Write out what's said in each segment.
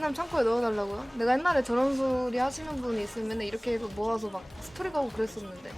그냥 창고에 넣어달라고요? 내가 옛날에 저런 소리 하시는 분이 있으면 이렇게 모아서 막 스토리 가고 그랬었는데.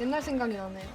옛날 생각이 나네요.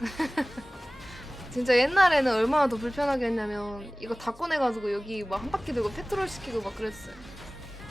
진짜 옛날에는 얼마나 더 불편하게 했냐면 이거 다 꺼내가지고 여기 막 한 바퀴 들고 페트롤 시키고 막 그랬어요.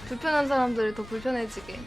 불편한 사람들이 더 불편해지게.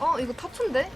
어 이거 타투인데?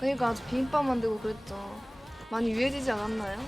그러니까 아주 비빔밥 만들고 그랬죠 많이 유해지지 않았나요?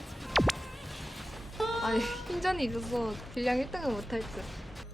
아니 흰전이 있어서 빌량 1등을 못할 듯.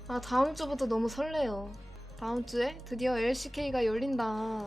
아 다음 주부터 너무 설레요. 다음 주에 드디어 LCK가 열린다.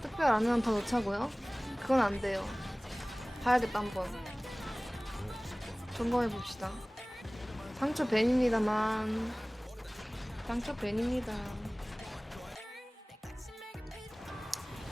특별 안내는 더 넣자고요? 그건 안 돼요. 봐야겠다 한번. 점검해 봅시다. 상처 벤입니다만. 상처 벤입니다.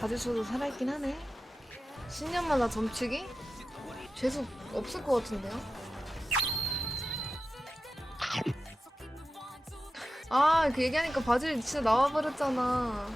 바지소도 살아있긴 하네. 신년마다 점치기? 재수 없을 것 같은데요? 아, 그 얘기하니까 바질 진짜 나와버렸잖아.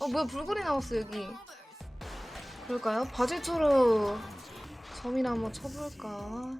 어, 뭐야, 불굴이 나왔어, 여기. 그럴까요? 바질초로 점이나 한번 쳐볼까?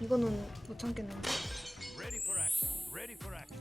이거는 못 참겠는데.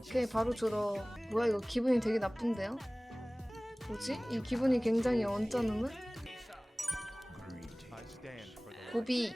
오케이, 바로 줄어. 뭐야, 이거 기분이 되게 나쁜데요? 뭐지? 이 기분이 굉장히 언짢음은? 고비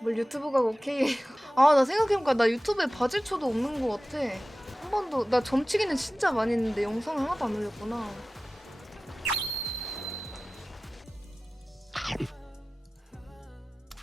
뭘 유튜브가 오케이 아 나 생각해보니까 나 유튜브에 바질초도 없는 것 같아 한 번도 나 점치기는 진짜 많이 했는데 영상을 하나도 안 올렸구나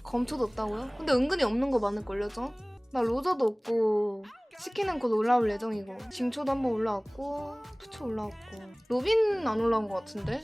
검초도 없다고요? 근데 은근히 없는 거 많을걸요 저? 나 로저도 없고 시키는 곧 올라올 예정이고 징초도 한번 올라왔고 푸초 올라왔고. 로빈 안 올라온 것 같은데?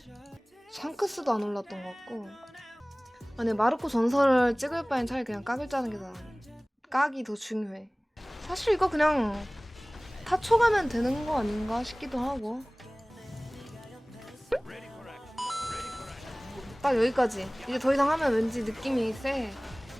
샹크스도 안 올랐던 것 같고. 아니 마르코 전설을 찍을 바엔 차라리 그냥 깍을 짜는 게 나아 깍이 더 중요해. 사실 이거 그냥 타초 가면 되는 거 아닌가 싶기도 하고. 딱 여기까지. 이제 더 이상 하면 왠지 느낌이 세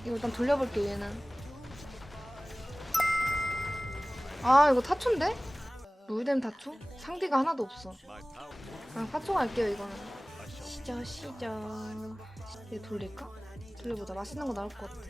이거 일단 돌려볼게 얘는 아 이거 타초인데? 물댐 타초? 상대가 하나도 없어. 그냥 타초 갈게요 이거는. 시저 시저 얘 돌릴까? 돌려보자. 맛있는 거 나올 것 같아.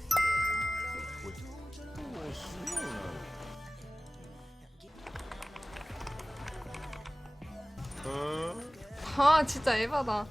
아 진짜 에바다.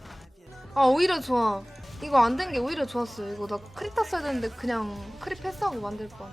아 오히려 좋아. 이거 안 된 게 오히려 좋았어요. 이거 나 크립 땄어야 되는데 그냥 크립 패스하고 만들 뻔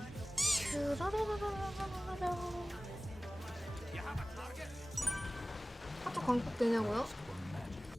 하도 광폭 되냐고요?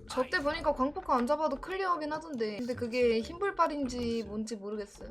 저 때 보니까 광폭화 안 잡아도 클리어하긴 하던데. 근데 그게 흰불빨인지 뭔지 모르겠어요.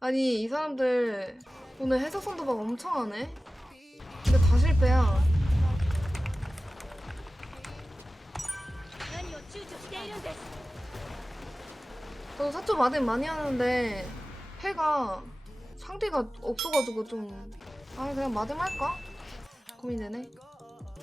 아니 이 사람들 오늘 해석선도 막 엄청 하네. 근데 다 실패야. 저도 사초 마딘 많이 하는데 해가 상대가 없어가지고 좀아 그냥 마뎀 할까? 고민되네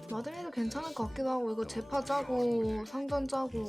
마뎀 해도 괜찮을 것 같기도 하고 이거 제파 짜고 상전 짜고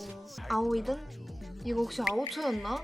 아오이든? 이거 혹시 아오초였나?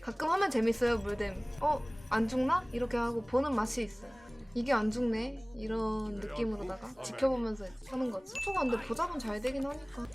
가끔 하면 재밌어요 물뎀 어? 안 죽나? 이렇게 하고 보는 맛이 있어요 이게 안 죽네 이런 느낌으로다가 지켜보면서 하는 거지 초가 근데 보잡은 잘 되긴 하니까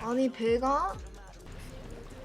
아니 배가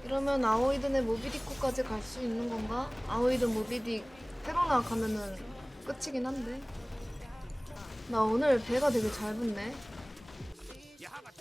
이러면 아오이든의 모비디코까지 갈 수 있는 건가? 아오이든 모비디 페로나 가면은 끝이긴 한데 나 오늘 배가 되게 잘 붙네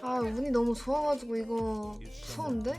아 운이 너무 좋아가지고 이거 무서운데?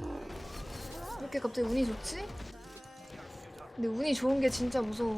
왜 이렇게 갑자기 운이 좋지? 근데 운이 좋은 게 진짜 무서워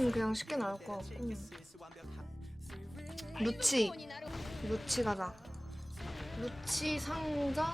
상전은 그냥 쉽게 나올 것 같고. 루치. 루치 가자. 루치 상전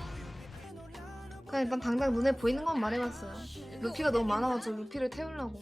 그냥 일단 당장 눈에 보이는 건 말해봤어요. 루피가 너무 많아가지고 루피를 태우려고.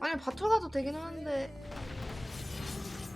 아니 바톨 가도 되긴 하는데.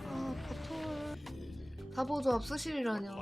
아 바톨. 사보조합 수실이라뇨.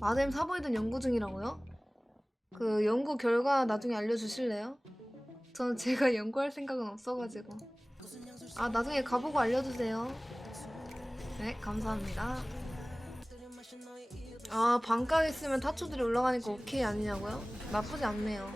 마뎀 사보이든 연구 중이라고요? 그 연구 결과 나중에 알려주실래요? 저는 제가 연구할 생각은 없어가지고 아 나중에 가보고 알려주세요 네 감사합니다 아 반가 있으면 타초들이 올라가니까 오케이 아니냐고요? 나쁘지 않네요.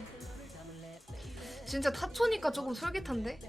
진짜 타초니까 조금 솔깃한데?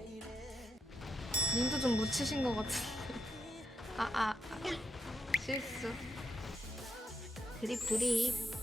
님도 좀 묻히신 것 같은데. 아, 아, 아. 실수. 드립, 드립.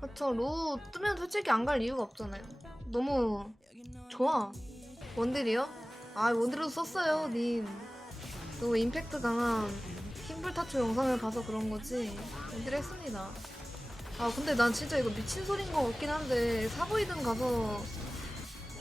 그쵸, 로 뜨면 솔직히 안 갈 이유가 없잖아요. 너무 좋아. 원딜이요? 아, 원딜로 썼어요, 님. 너무 임팩트 강한 타투 영상을 봐서 그런 거지. 원딜 했습니다. 아, 근데 난 진짜 이거 미친 소리인 것 같긴 한데, 사보이든 가서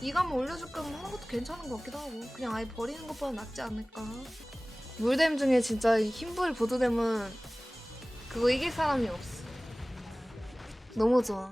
이감 올려줄 거면 하는 것도 괜찮은 것 같기도 하고, 그냥 아예 버리는 것보다 낫지 않을까. 물댐 중에 진짜 힘불 보드댐은 그거 이길 사람이 없어. 너무 좋아.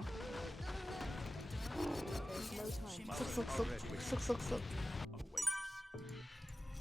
쏙쏙쏙 쏙쏙쏙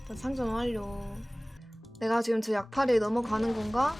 일단 상점 완료 내가 지금 저 약팔에 넘어가는 건가?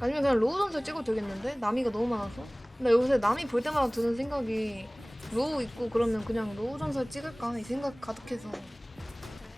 아니면 그냥 로우 전설 찍어도 되겠는데? 나미가 너무 많아서 근데 요새 남이 볼 때마다 드는 생각이 로우 있고 그러면 그냥 로우 전설 찍을까 이 생각 가득해서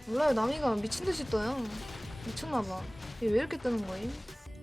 몰라요 나미가 미친듯이 떠요 미쳤나봐 이게 왜 이렇게 뜨는 거임?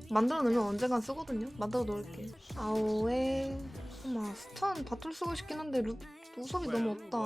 만들어 놓으면 언젠간 쓰거든요. 만들어 놓을게. 아오에. 엄마 스턴 바툴 쓰고 싶긴 한데 루, 우섭이 너무 없다.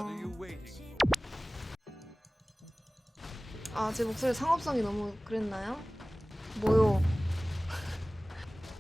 아 제 목소리 상업성이 너무 그랬나요? 뭐요?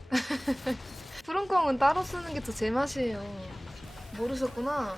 푸른콩은 따로 쓰는 게 더 제맛이에요. 모르셨구나?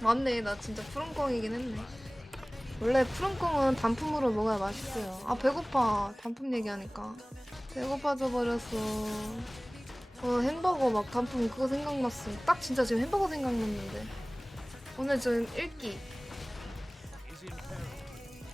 맞네 나 진짜 푸른콩이긴 했네. 원래 푸른콩은 단품으로 먹어야 맛있어요. 아 배고파. 단품 얘기하니까 배고파져 버렸어 어 햄버거 막 단품 그거 생각났어 딱 진짜 지금 햄버거 생각났는데. 오늘 좀 읽기.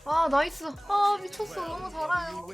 아 나이스. 아 미쳤어. 너무 잘해요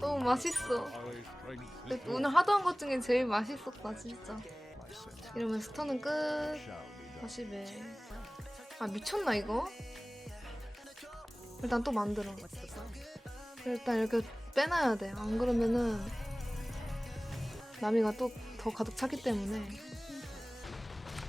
너무 맛있어. 오늘 한것 중에 제일 맛있었다 진짜. 이러면 스턴은 끝. 다시 배아 미쳤나 이거? 일단 또 만들어. 일단 이렇게 빼놔야 돼. 안 그러면은 나미가 또 더 가득 차기 때문에.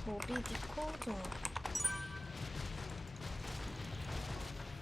모비디 코저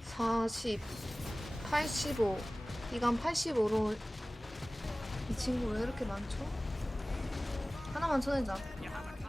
40 85 이건 85로 이 친구 왜 이렇게 많죠? 하나만 쳐내자.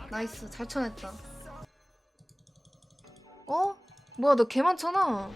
나이스. 잘 쳐냈다. 어? 뭐야 너 개 많잖아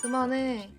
그만해.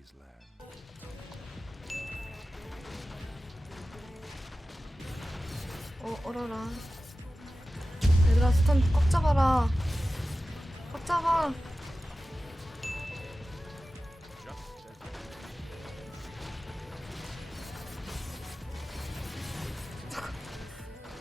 어, 얼어라. 얘들아, 스턴 꽉 잡아라. 꽉 잡아.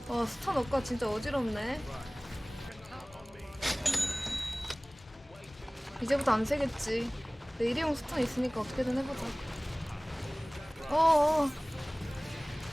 와, 스턴 없가 진짜 어지럽네. 이제부터 안 세겠지. 내 일회용 스턴 있으니까 어떻게든 해보자. 어어.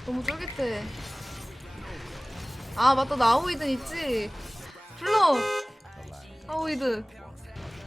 너무 쫄깃해. 아 맞다 나 아오이든 있지 불러 아오이든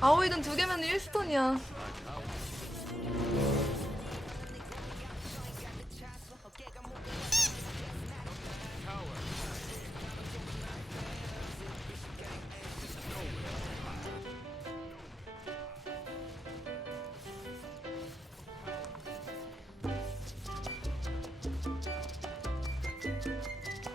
아오이든 두 개면 1스톤이야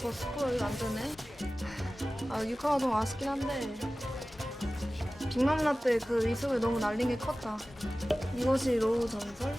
아 버스코 여기 안 되네. 아 유카가 너무 아쉽긴 한데. 빅맘라 때그 위습을 너무 날린 게 컸다. 이것이 로우 전설?